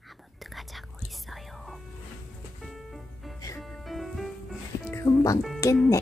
아몬드가 자고 있어요. 금방 깼네.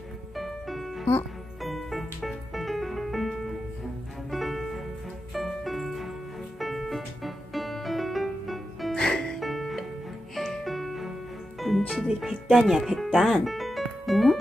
어? 눈치들이 백단이야, 백단. 응?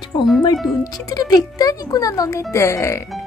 정말 눈치들이 백단이구나, 너네들.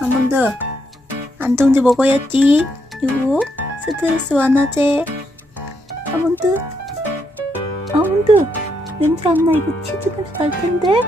아몬드, 안정제 먹어야지. 이거 스트레스 완화제. 아몬드, 아몬드, 냄새 안 나? 이거 치즈 냄새 날 텐데.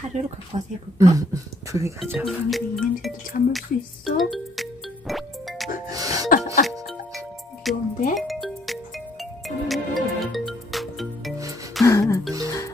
사료를 갖고 와서 해볼까? 응, 조용히 가자. 아몬드 이 냄새도 참을 수 있어? 귀여운데?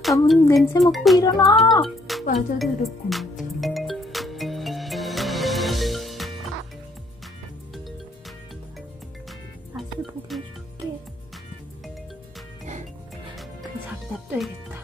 아몬드 냄새 맡고 일어나! 맞아 들었구나. 맛을 보게 해줄게. 그냥 자기 놔둬야겠다.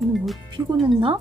오늘 뭐 피곤했나?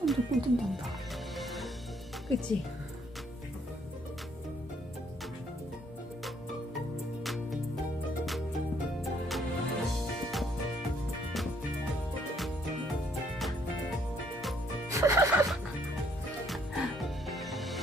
완전 꿀좀 난다. 그치?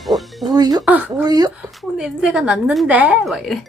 어, 우유? 아, 우유? 어, 냄새가 났는데? 막 이래.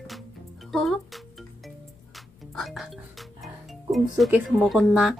어? 꿈속에서 먹었나?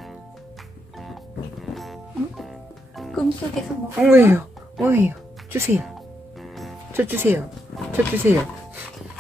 응? 꿈속에서 먹었나? 우유, 우유. 주세요. 저 주세요. 저 주세요.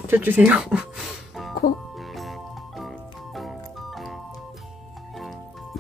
저 주세요. 코?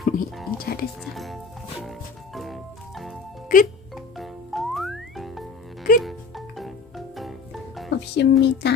잘했어. 없습니다.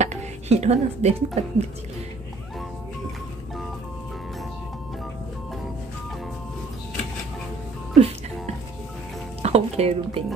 야, 일어나서 냄새 맡는 거지. 어우, 게으름뱅이.